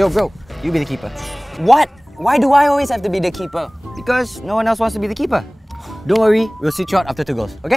Yo, bro, you be the keeper. What? Why do I always have to be the keeper? Because no one else wants to be the keeper. Don't worry, we'll sit you out after two goals, okay?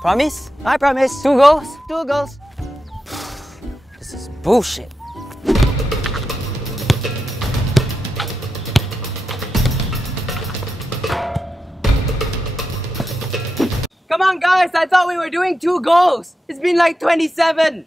Promise? I promise. Two goals? Two goals. This is bullshit. Come on, guys! I thought we were doing two goals. It's been like 27.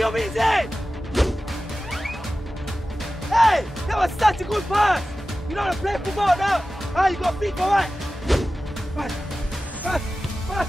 Kill me? Hey! That was such a good pass! You know how to play football now? Ah, you got feet for what? Pass! Pass! Pass!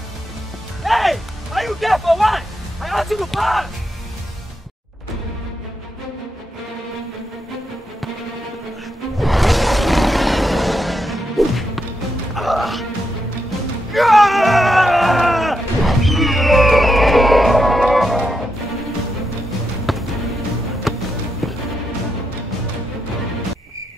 Hey! Are you there for what? I asked you to pass!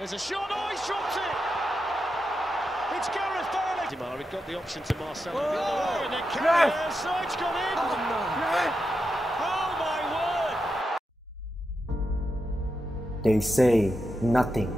There's a shot. Oh, he shot it. It's Gareth Bale. Demar had got the option to Marcelo. Oh, and then Carrier. Side's gone in. Oh, oh, my word. They say nothing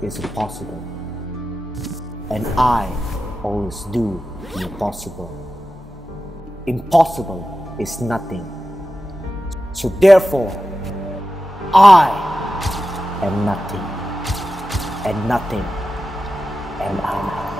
is impossible. And I always do the impossible. Impossible is nothing. So therefore, I am nothing. And nothing am I.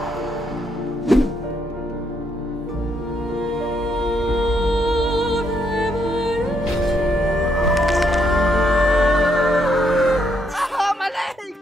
Ah, my leg!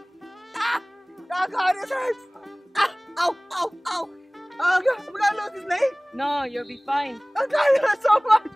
Ah! Oh God, this hurts! Ah! Ow! Ow! Ow! Oh God, I'm gonna lose this leg! No, you'll be fine. Oh God, it hurts so much!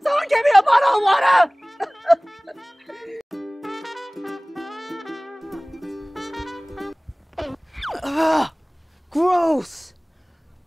Someone give me a bottle of water! Ugh, gross.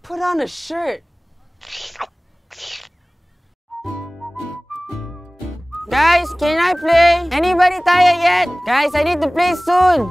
Put on a shirt. Guys, can I play? Anybody tired yet? Guys, I need to play soon.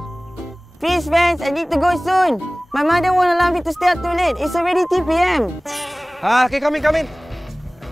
Please, fans, I need to go soon. My mother won't allow me to stay out too late. It's already 3 p.m. Ah, okay, come in, come in.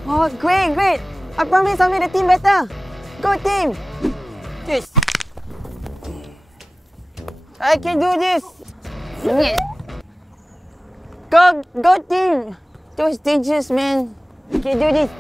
Oh, great, great. I promise I'll make the team better. Go, team. Yes. I can do this. Yeah. Go, go, team. Was dangerous, man. Can do this.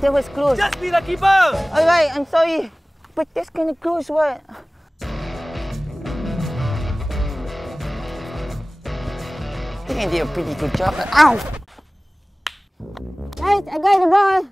That was close. Just be the keeper! Alright, I'm sorry. But that's kind of close, what? I think I did a pretty good job. Ow! Guys, I got the ball.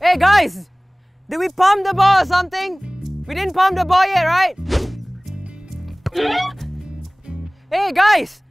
Hey guys, did we pump the ball or something? We didn't pump the ball yet, right? hey guys,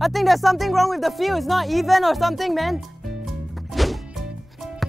I think there's something wrong with the field. It's not even or something, man.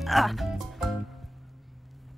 Ah.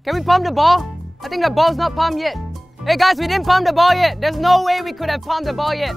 Can we pump the ball? I think the ball's not pumped yet. Hey guys, we didn't pump the ball yet. There's no way we could have pumped the ball yet.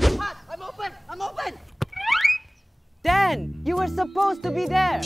I'm open! I'm open! Dan, you were supposed to be there.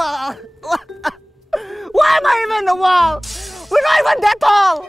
Why am I even in the wall? We're not even that tall!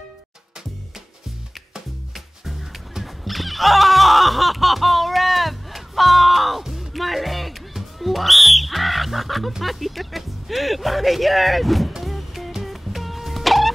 Oh, ref! Oh, my leg! What? Ah, my ears! My ears!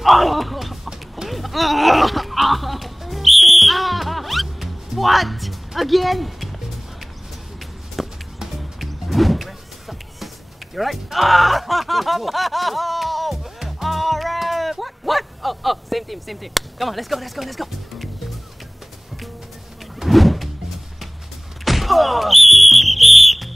Oh! Ah. Ah. What? Again? You alright? Oh, ref! What? What? Oh, oh, same team, same team. Come on, let's go, let's go, let's go.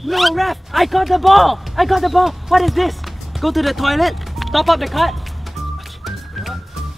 No, ref! I got the ball! I got the ball! What is this? Go to the toilet, top up the card.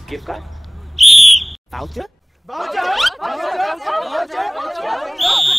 Gift card? Voucher?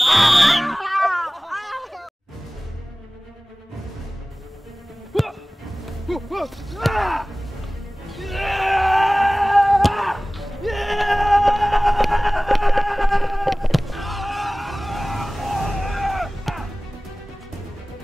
Ah!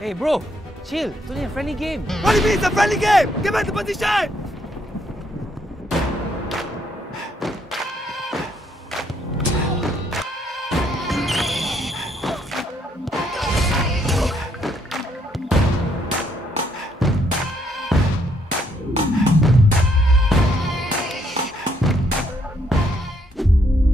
Hey, bro, chill. It's only a friendly game. What do you mean it's a friendly game? Get back to position!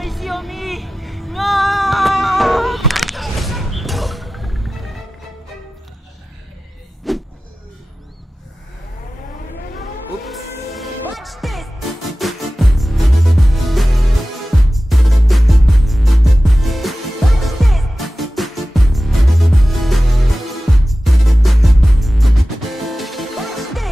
Mercy on me! No!